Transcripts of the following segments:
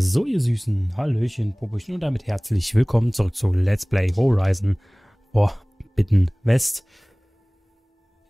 So, ihr Süßen, Hallöchen, Popochen und damit herzlich willkommen zurück zu Let's Play Horizon Forbidden West.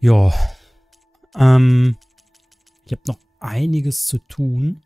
Ja, ähm, ich habe noch einiges zu tun.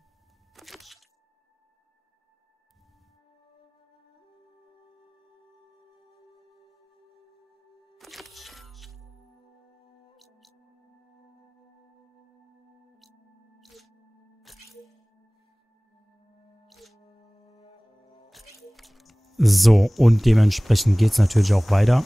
So, und dementsprechend geht es natürlich auch weiter.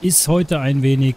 Ist heute ein wenig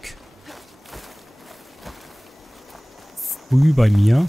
früh bei mir.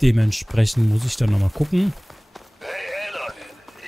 Dementsprechend muss ich dann nochmal gucken. Hey Aloy,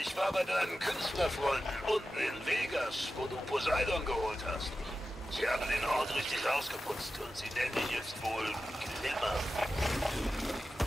ich war bei deinen Künstlerfreunden unten in Vegas, wo du Poseidon geholt hast. Sie haben den Ort richtig ausgeputzt und sie nennen ihn jetzt wohl Glimmer.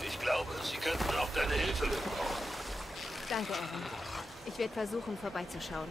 Ich glaube, sie könnten auch deine Hilfe gebrauchen. Danke, Aaron. Ich werde versuchen, vorbeizuschauen.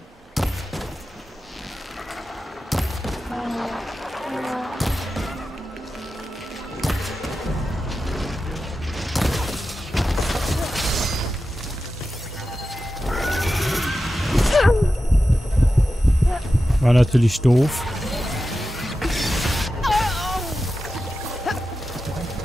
War natürlich doof.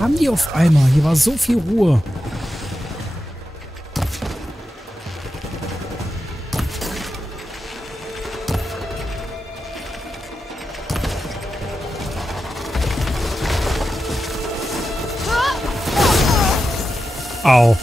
Haben die auf einmal? Hier war so viel Ruhe. Au.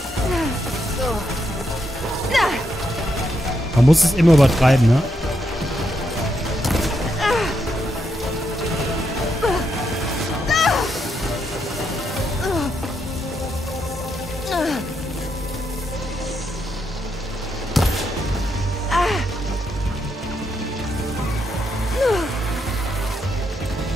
Man muss es immer übertreiben, ne?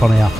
Komm her.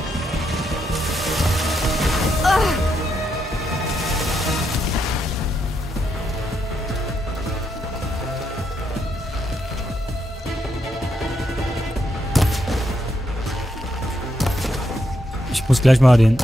Ich muss gleich mal den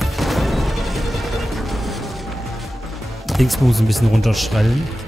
Dingsbus ein bisschen runterschrellen.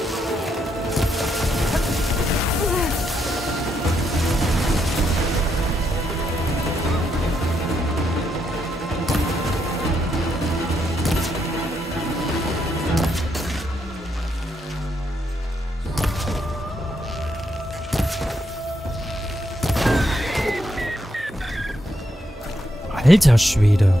Alter Schwede.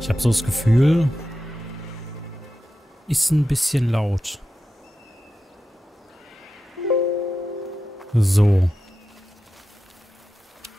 Ich habe so das Gefühl, ist ein bisschen laut. So.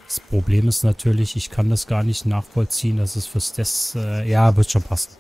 Das Problem ist natürlich, ich kann das gar nicht nachvollziehen, dass es fürs Des... Äh, ja, wird schon passen.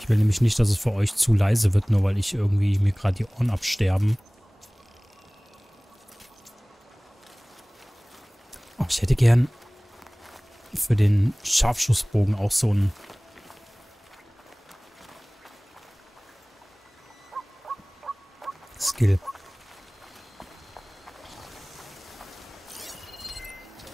Ich will nämlich nicht, dass es für euch zu leise wird, nur weil ich irgendwie mir gerade die Ohren absterben. Ich hätte gern für den Scharfschussbogen auch so ein Skill.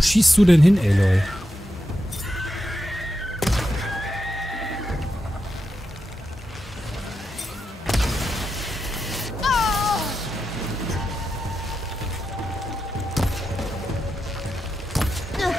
Schießt du denn hin, Aloy?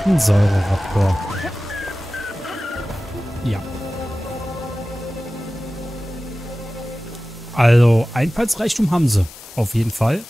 Ein Säureraptor. Ja. Also, Einfallsreichtum haben sie. Auf jeden Fall.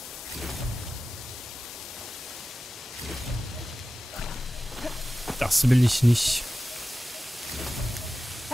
Das will ich nicht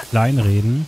kleinreden.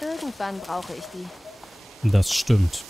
Irgendwann brauche ich die. Das stimmt.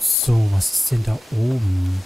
So, was ist denn da oben?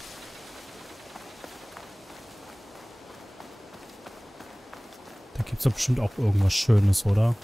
Da gibt es doch bestimmt auch irgendwas Schönes, oder?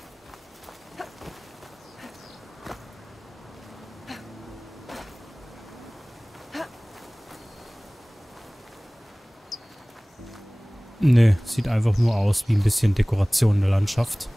Nee, sieht einfach nur aus wie ein bisschen Dekoration in der Landschaft.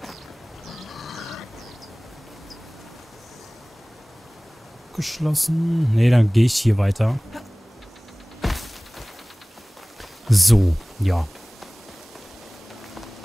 Geschlossen. Nee, dann gehe ich hier weiter. So, ja.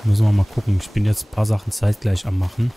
Müssen wir mal gucken. Ich bin jetzt ein paar Sachen zeitgleich am machen.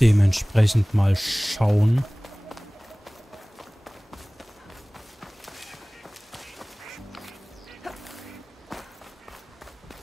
Dementsprechend mal schauen.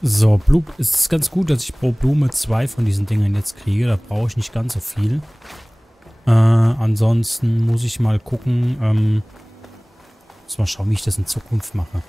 So, Blume, es ist ganz gut, dass ich pro Blume zwei von diesen Dingen jetzt kriege. Da brauche ich nicht ganz so viel. Äh, ansonsten muss ich mal gucken, ähm, muss mal schauen, wie ich das in Zukunft mache.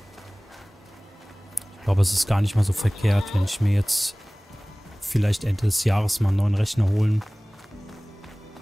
Ich glaube, es ist gar nicht mal so verkehrt, wenn ich mir jetzt vielleicht Ende des Jahres mal einen neuen Rechner holen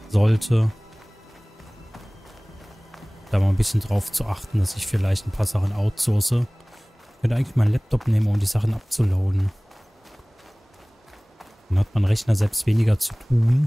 sollte. Da mal ein bisschen drauf zu achten, dass ich vielleicht ein paar Sachen outsource. Könnte eigentlich meinen Laptop nehmen, um die Sachen abzuladen. Dann hat mein Rechner selbst weniger zu tun,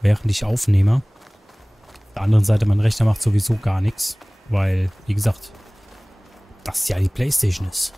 während ich aufnehme. Auf der anderen Seite, mein Rechner macht sowieso gar nichts, weil, wie gesagt, das ja die Playstation ist.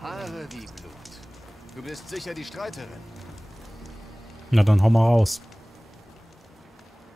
Haare wie Blut. Du bist sicher die Streiterin. Na dann hau mal raus.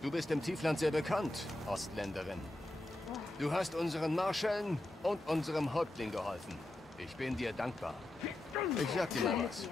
Du bist im Tiefland sehr bekannt, Ostländerin. Du hast unseren Marschällen und unserem Häuptling geholfen. Ich bin dir dankbar. Ich sag dir mal was.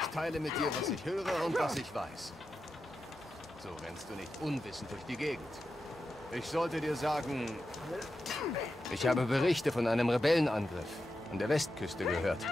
Ich teile mit dir, was ich höre und was ich weiß. So rennst du nicht unwissend durch die Gegend. Ich sollte dir sagen, ich habe Berichte von einem Rebellenangriff an der Westküste gehört.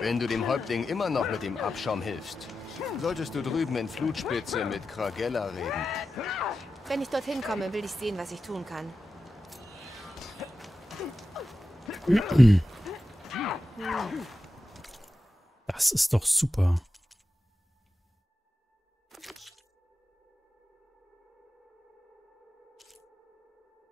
Wenn du dem Häuptling immer noch mit dem Abschaum hilfst, solltest du drüben in Flutspitze mit Kragella reden. Wenn ich dorthin komme, will ich sehen, was ich tun kann. Das ist doch super.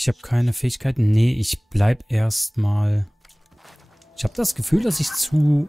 Ich habe keine Fähigkeiten. Nee, ich bleib erstmal. Ich habe das Gefühl, dass ich zu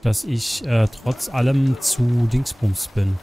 dass ich äh, trotz allem zu Dingsbums bin.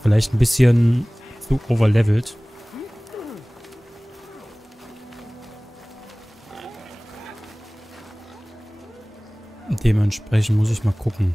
Vielleicht ein bisschen zu overlevelt. Dementsprechend muss ich mal gucken.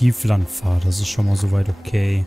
Tieflandfahrt, das ist schon mal soweit okay.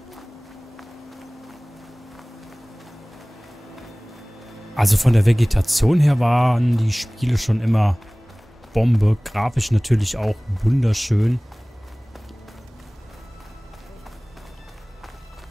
Also von der Vegetation her waren die Spiele schon immer Bombe. Grafisch natürlich auch wunderschön.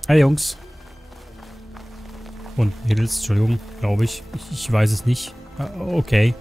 Hey Jungs. Und Mädels, Entschuldigung, glaube ich. ich. Ich weiß es nicht. Ah, okay.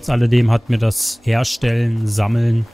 Trotz alledem hat mir das Herstellen, Sammeln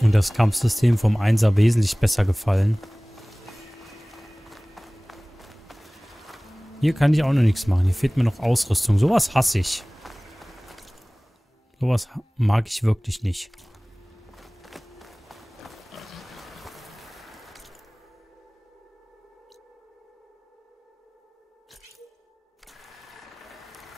und das Kampfsystem vom 1er wesentlich besser gefallen. Hier kann ich auch noch nichts machen. Hier fehlt mir noch Ausrüstung. Sowas hasse ich. Sowas mag ich wirklich nicht.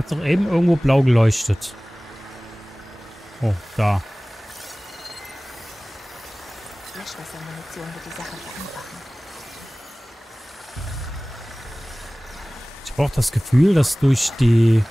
Hat doch eben irgendwo blau geleuchtet. Oh, da. Löschwassermunition wird die Sache vereinfachen. Ich habe auch das Gefühl, dass durch die...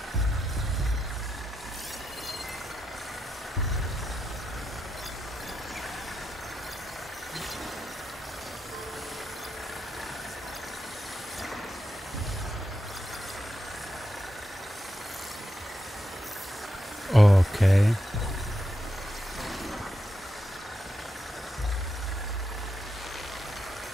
Okay.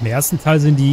Im ersten Teil sind die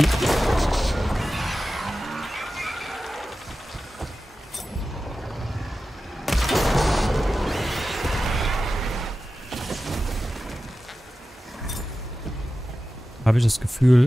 habe ich das Gefühl,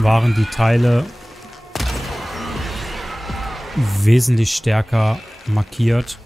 waren die Teile wesentlich stärker markiert.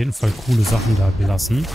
Jeden Fall coole Sachen da gelassen.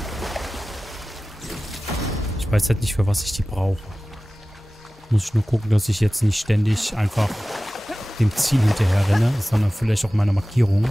Ich weiß halt nicht, für was ich die brauche. Muss ich nur gucken, dass ich jetzt nicht ständig einfach dem Ziel hinterher renne, sondern vielleicht auch meiner Markierung.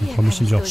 Dann komme ich nicht auch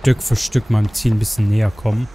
Stück für Stück meinem Ziel ein bisschen näher kommen.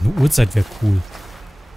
Eine Uhrzeit wäre cool.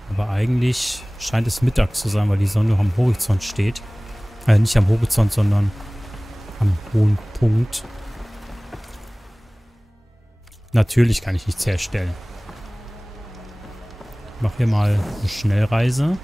Aber eigentlich scheint es Mittag zu sein, weil die Sonne am Horizont steht. Äh, nicht am Horizont, sondern am hohen Punkt. Natürlich kann ich nichts herstellen. Ich mache hier mal eine Schnellreise.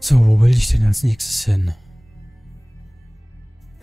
So, wo will ich denn als nächstes hin?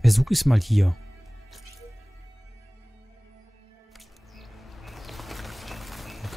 Versuche ich es mal hier.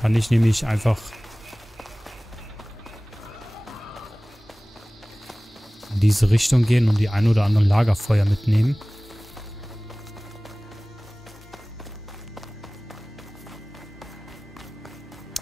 Kann ich nämlich einfach in diese Richtung gehen und die ein oder anderen Lagerfeuer mitnehmen.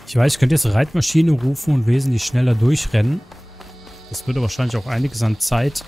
Ich weiß, ich könnte jetzt Reitmaschine rufen und wesentlich schneller durchrennen. Das würde wahrscheinlich auch einiges an Zeit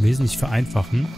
wesentlich vereinfachen.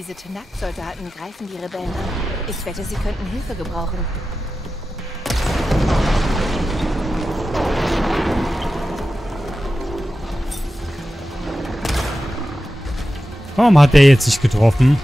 Diese Tenak-Soldaten greifen die Rebellen an. Ich wette, sie könnten Hilfe gebrauchen. warum hat der jetzt nicht getroffen?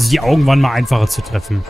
Also die Augen waren mal einfacher zu treffen.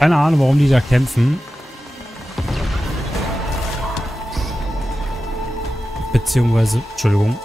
Keine Ahnung, warum die da kämpfen. Beziehungsweise, Entschuldigung.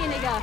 Weniger.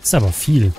Ist aber viel.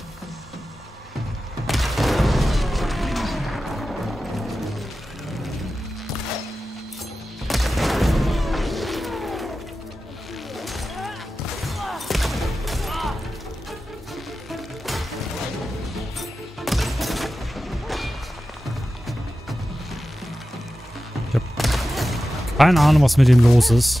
Keine Ahnung, was mit dem los ist.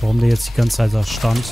Warum der jetzt die ganze Zeit da stand.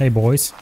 Hey, Boys.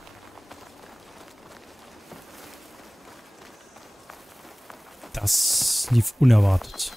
Das lief unerwartet.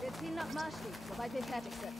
Wir ziehen nach Marschweg, sobald wir fertig sind.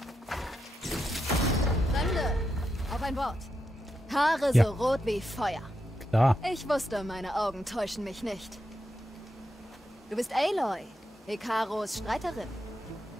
Fremde, auf ein Wort. Haare Ja. so rot wie Feuer. Klar. Ich wusste, meine Augen täuschen mich nicht. Du bist Aloy, Hekaros Streiterin.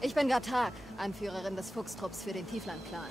Ich bin Gatak, Anführerin des Fuchstrupps für den Tiefland-Clan.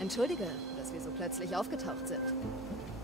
Entschuldige, dass wir so plötzlich aufgetaucht sind.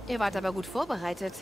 Ihr wart aber gut vorbereitet.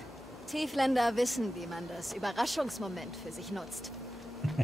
Tiefländer wissen, wie man das Überraschungsmoment für sich nutzt.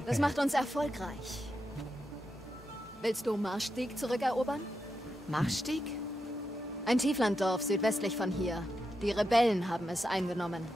Das macht uns erfolgreich. Willst du Marschstieg zurückerobern? Marschstieg? Ein Tieflanddorf südwestlich von hier. Die Rebellen haben es eingenommen.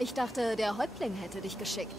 Ich dachte, der Häuptling hätte dich geschickt.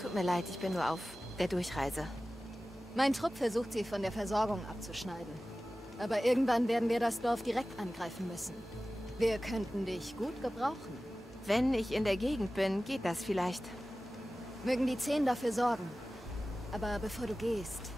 Tut mir leid, ich bin nur auf der Durchreise. Mein Trupp versucht sie von der Versorgung abzuschneiden. Aber irgendwann werden wir das Dorf direkt angreifen müssen. Wir könnten dich gut gebrauchen. Wenn ich in der Gegend bin, geht das vielleicht. Mögen die Zehn dafür sorgen. Aber bevor du gehst...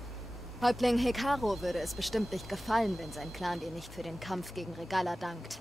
Häuptling Hekaro würde es bestimmt nicht gefallen, wenn sein Clan dir nicht für den Kampf gegen Regala dankt.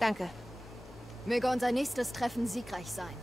Danke. Möge unser nächstes Treffen siegreich sein.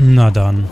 Na dann.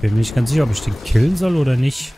Bin mir nicht ganz sicher, ob ich den killen soll oder nicht.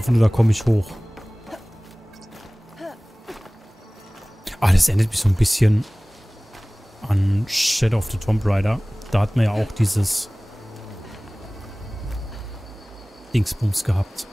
Hoffe nur, da komme ich hoch. Ah, das erinnert mich so ein bisschen an Shadow of the Tomb Raider. Da hat man ja auch dieses Dingsbums gehabt.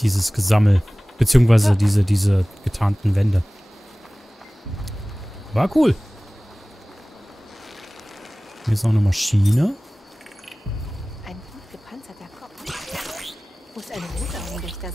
Dieses Gesammel. Beziehungsweise diese, diese getarnten Wände. War cool. Hier ist noch eine Maschine.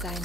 Sein.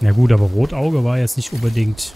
Na gut, aber Rotauge war jetzt nicht unbedingt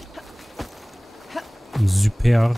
super.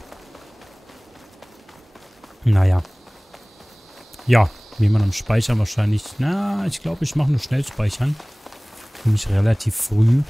Naja. Ja, wie man am Speichern wahrscheinlich... Na, ich glaube, ich mache nur schnell speichern. Nämlich relativ früh.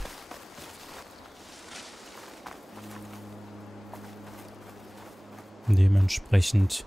entsprechend.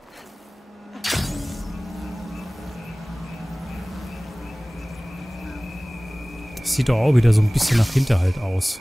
Das sieht doch auch wieder so ein bisschen nach Hinterhalt aus.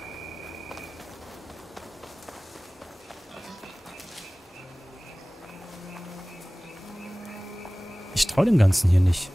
Ich traue dem Ganzen hier nicht.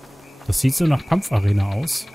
Das sieht so nach Kampfarena aus.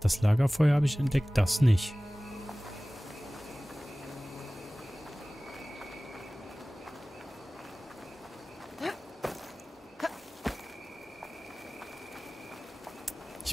Das Lagerfeuer habe ich entdeckt, das nicht.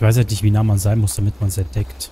Weiß halt nicht, wie nah man sein muss, damit man es entdeckt.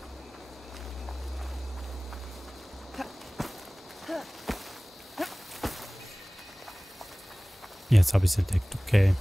Jetzt habe ich es entdeckt. Okay.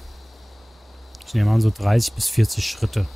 Ich nehme an, so 30 bis 40 Schritte.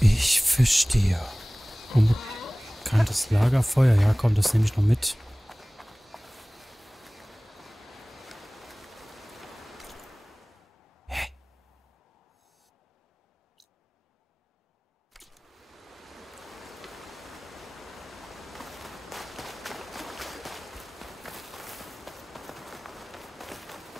Ich verstehe. Unbekanntes Lagerfeuer. Ja, komm, das nehme ich noch mit.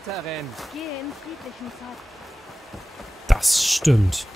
Streiterin. Geh in friedlichen Zeit. Das stimmt.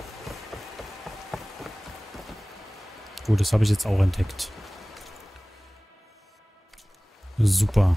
Gut, das habe ich jetzt auch entdeckt. Super.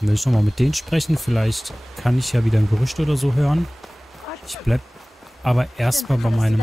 Will ich nochmal mit denen sprechen? Vielleicht kann ich ja wieder ein Gerücht oder so hören. Ich bleib aber erstmal bei meinem...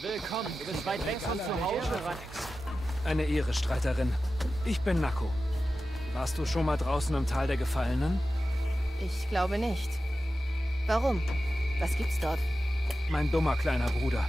Willkommen. Du bist weit weg von zu Hause. Eine Ehre, Streiterin. Ich bin Nako. Warst du schon mal draußen im Tal der Gefallenen? Ich glaube nicht. Warum? Was gibt's dort? Mein dummer kleiner Bruder.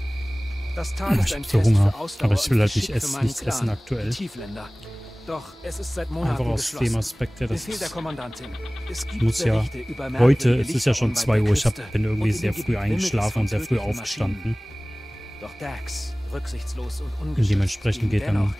Das Tal ist Ich ein Fest Hunger, für Ausdauer aber ich will und halt nicht essen- nichts essen Clan, aktuell. die Tiefländer. Doch es ist seit Einfach Monaten aus dem. Aspekt, ja, das der ist... Kommandantin. Es gibt muss ja Heute, es ist ja schon Lichter 2 Uhr, ich hab, bin irgendwie sehr und früh eingeschlafen und sehr früh aufgestanden. Doch Dax, rücksichtslos und ungeschützt, dementsprechend geht dann-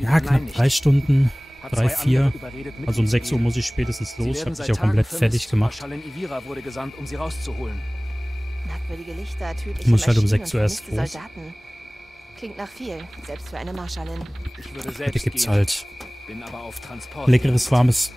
Ja, knapp drei Stunden, drei, vier. Also um ihm 6 zu Uhr muss ich spätestens los. Ich habe mich auch Tagen komplett fertig gemacht. Gesandt, um sie rauszuholen. Merkwürdige Lichter, Muss halt um Maschinen 6 Uhr erst los. Soldaten. Klingt nach viel, selbst für eine Marschallin. Ich würde Heute selbst gibt's halt bin aber auf Transport. leckeres, warmes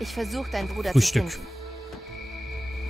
Ich versuche, deinen Bruder Frühstück. zu finden.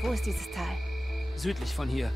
Wo ist dieses Tal? Südlich von hier,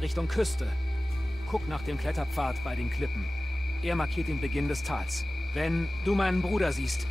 Richtung Küste. Guck nach dem Kletterpfad bei den Klippen. Er markiert den Beginn des Tals. Wenn du meinen Bruder siehst,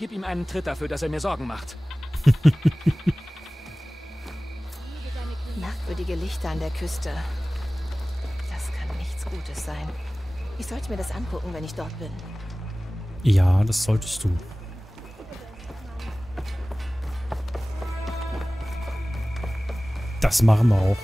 gib ihm einen Tritt dafür, dass er mir Sorgen macht. Merkwürdige Lichter an der Küste. Das kann nichts Gutes sein. Ich sollte mir das angucken, wenn ich dort bin. Ja, das solltest du. Das machen wir auch.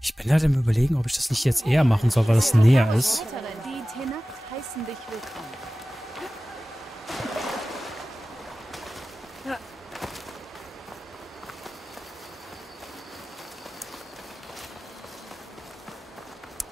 Ich bin halt im Überlegen, ob ich das nicht jetzt eher machen soll, weil das näher ist.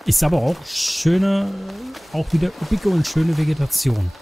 Ist aber auch schöne, auch wieder üppige und schöne Vegetation.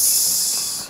Das,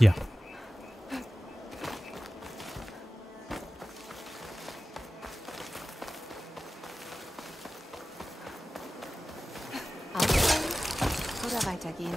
oder weitergehen?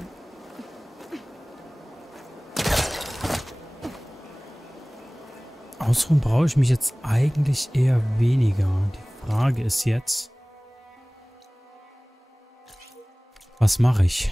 Ausruhen brauche ich mich jetzt eigentlich eher weniger. Die Frage ist jetzt, was mache ich?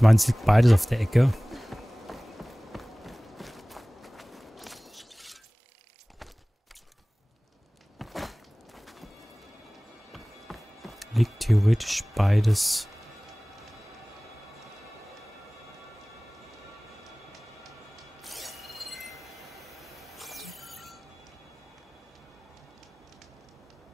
Ich meine, es liegt beides auf der Ecke. Liegt theoretisch beides.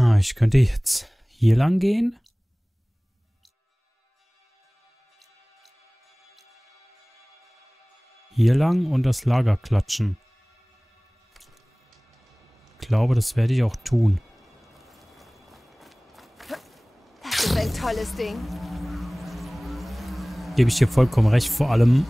Ah, ich könnte jetzt hier lang gehen. Hier lang und das Lager klatschen. Ich glaube, das werde ich auch tun. Das ist ein tolles Ding. Gebe ich dir vollkommen recht, vor allem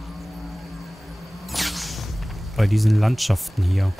bei diesen Landschaften hier.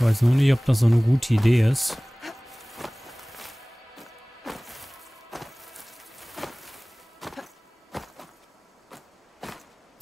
Weiß nur nicht, ob das so eine gute Idee ist.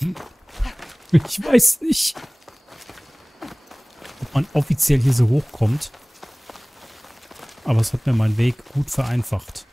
Hm. Ich weiß nicht, ob man offiziell hier so hochkommt. Aber es hat mir meinen Weg gut vereinfacht.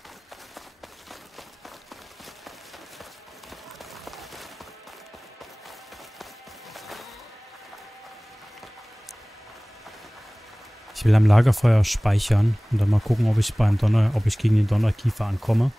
Ich will am Lagerfeuer speichern und dann mal gucken, ob ich beim Donner, ob ich gegen den Donnerkiefer ankomme.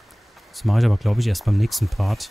Das mache ich aber, glaube ich, erst beim nächsten Part.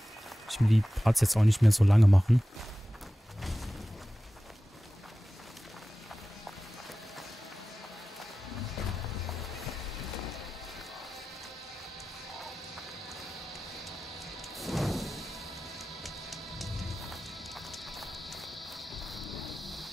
Ich will die Parts jetzt auch nicht mehr so lange machen.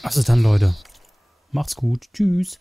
Also dann, Leute. Macht's gut. Tschüss.